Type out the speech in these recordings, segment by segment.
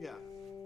Yeah.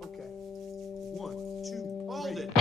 Okay. One, two, hold it.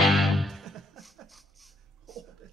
hold it.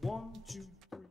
One, two, three.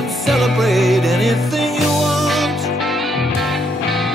Can celebrate anything you want.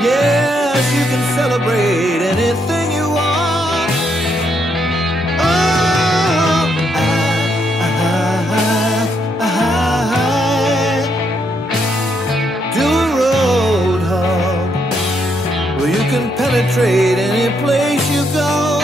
Yes, you can celebrate anything you want. Oh, I, I, I, do a road hog where you can penetrate any place you go.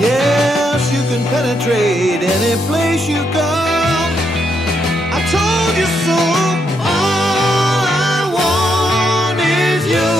Yes, you can penetrate any place you go. I told you so. All I want is you.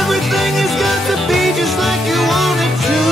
Everything has got to be just like you want it to.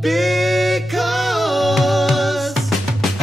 Because I,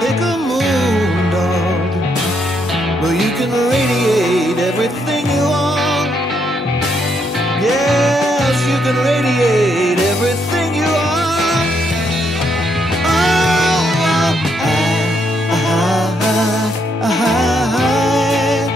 pick a moon dog where you can radiate everything Can radiate everything you want. Oh, oh, I, I, I,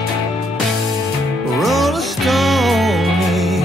roll a stony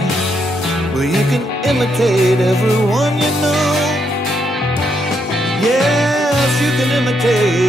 where you can imitate everyone you know. Yes, you can imitate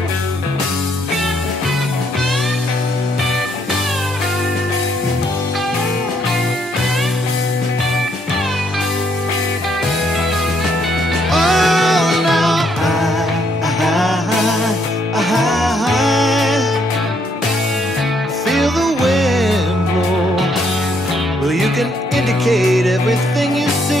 can indicate everything you see.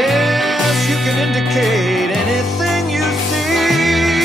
Yes, you can indicate anything you see.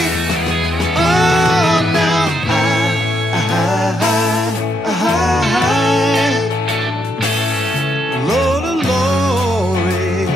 Oh, now I, I, I, I, Lord of glory.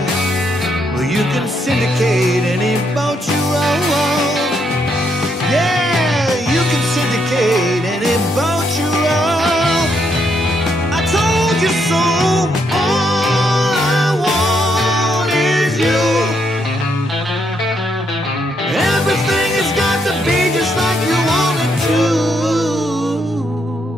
Well, you can syndicate any boat you roll.